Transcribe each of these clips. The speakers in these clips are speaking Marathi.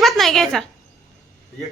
अजिबात नाही घ्यायचा.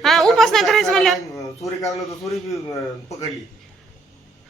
हा, उपास नाही करायचं. नाही, चोरी करायला तर चोरी पकडली.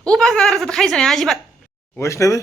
उपास नाही करायचा तर खायचं नाही अजिबात. वैष्णवी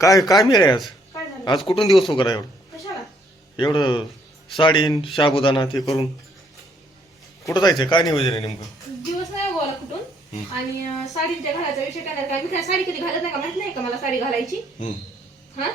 काय काय मिळाले आज? आज कुठून दिवस करा एवढं कशाला? एवढं साडीन शाबुदाना ते करून. कुठं जायचं काय नियोजन आहे नेमकं? दिवस नाही कुठून. आणि साडीच्या घालायचा विषय काय नाही काय मी काय साडी कधी घालत नाही का? माहीत नाही का मला साडी घालायची. हा?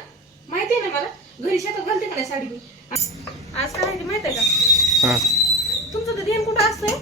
माहिती आहे ना मला? घरी शेतात घालते का नाही साडी मी? आज काय आहे ते माहीत आहे का? हा. तुमचं तर ध्येय कुठं असतंय?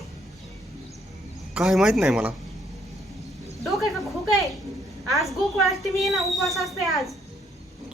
काय माहीत नाही मला. डोकं का खोक आहे? आज गोकुळ अष्टमी आहे ना उपवास असते आज.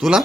तुला?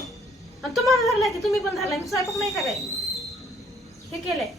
आणि तुम्हाला धरलाय की तुम्ही पण धरलाय मी स्वयंपाक नाही काय हे केलंय.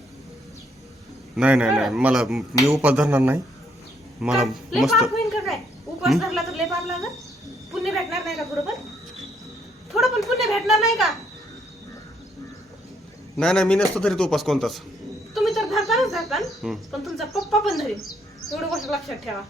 नाही नाही नाही. मला मी उपास धरणार नाही. मला? लय मस्त होईन का काय? उपवास धरला तर लय पाप लागत पुण्य भेटणार नाही का थोडं पण थोडं पण पुण्य भेटणार नाही का? नाही नाही मी नसतो तरी तो उपास कोणताच. तुम्ही तर धरतानच धरता. पण तुमचा पप्पा पण धरेल एवढं गोष्ट लक्षात ठेवा.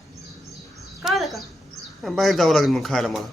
कळलं का? बाहेर जावं लागेल मग खायला मला.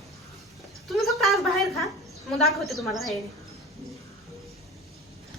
तुम्ही फक्त आज बाहेर खा मग दाखवते तुम्हाला बाहेर.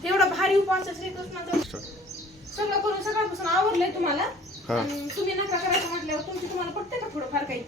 एवढा भारी उपवास आहे श्रीकृष्णाचा. सगळं करून सकाळपासून आवडलंय तुम्हाला. हा. आणि तुम्ही नका करायचं म्हटल्यावर तुमची तुम्हाला पटतंय का थोडं फार काही?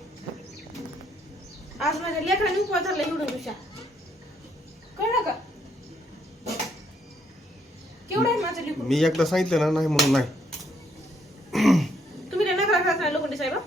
आज माझ्या लेकरांनी उपवास धरला एवढं दिवसा कळलं का केवढं आहे माझं लेकरू मी एकदा सांगितलं ना नाही म्हणून नाही. तुम्ही लय नकरा करायचा नाही लोखंडे साहेब हं?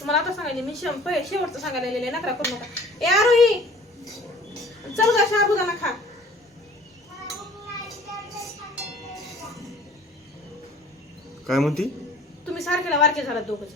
तुम्हाला आता सांगायचे मी शेव- पै- शेवटचं सांगायला गेलेले नकरा करू नका. ए आरोही! चल गा शाबुदाना खा. काय म्हणती? तुम्ही सारखेला वारके झाला दोघं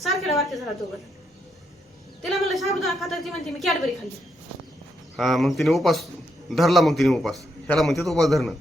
सारखेला वारके झाला दोघं तिला म्हणलं शाबुदाना खाता ती म्हणते मी कॅडबरी खाल्ली. हा मग तिने उपास धरला मग तिने उपास. ह्याला म्हणते तो उपास धरणं.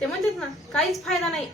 ते म्हणतात ना काहीच फायदा नाही.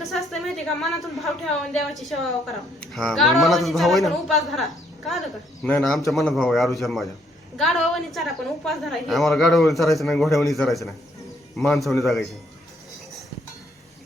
कसं असतं माहितीये का? मनातून भाव ठेवा आणि देवाची सेवा हा, करावं मग गाढवावानी मनातच भाव आहे चारा ना. पण उपास धरा. कळलं का नाही ना आमच्या मनात भाव आहे आरुषान माझ्या. गाढवावानी चारा पण उपास धरा हे. आम्हाला गाड्यावर चरायचं नाही घोड्यावर चरायचं नाही. माणसावणी जागायचं.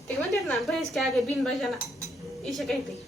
ते म्हणतात ना भैस काय आगे बिन बजाना. इशे काही ते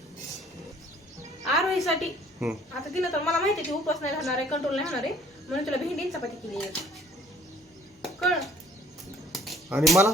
आरोहीसाठी. हम्म. आता तिनं तर मला माहिती आहे की उपास नाही राहणार आहे कंट्रोल नाही होणार आहे. म्हणून तुला भेंडी चपाती केली. आहे कळ. आणि मला?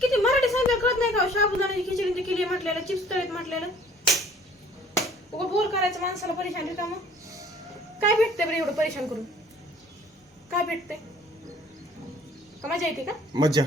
किती मराठी सांगायला कळत नाही का? शाबुदाण्याची खिचडी केली म्हटलेलं चिप्स तळीत म्हटलेलं उगा बोर करायचं माणसाला परेशान ठेवता मग? काय भेटते बरं एवढं परेशान करून? काय भेटते का मजा येते का? मज्जा.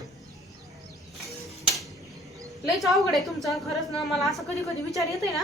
लयच अवघड आहे तुमचं खरंच ना. मला असं कधी कधी विचार येतोय ना.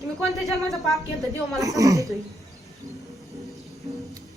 की मी कोणत्या जन्माचा पाप केलं देव मला सजा देतोय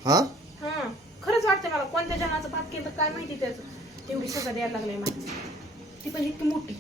हा? हा खरंच वाटतंय मला. कोणत्या जन्माचं पाप केलं काय माहिती त्याचं. तेवढी सजा द्यायला लागलाय मला. ती पण इतकी मोठी.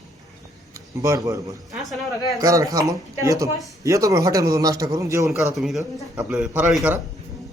बर बर बर. असं नवरा गळ्यात करा ना. खा मग. त्याला येतो. उपवास. येतो मी हॉटेलमधून नाश्ता करून. जेवण करा तुम्ही इथं. आपलं फराळी करा.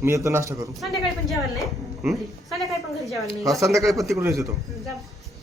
मी येतो नाश्ता करून. संध्याकाळी पण जेवायला नाही? हं? घरी. संध्याकाळी पण घरी जेवायला हा नाही संध्याकाळी पण तिकडूनच येतो. जा.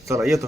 चला येतो.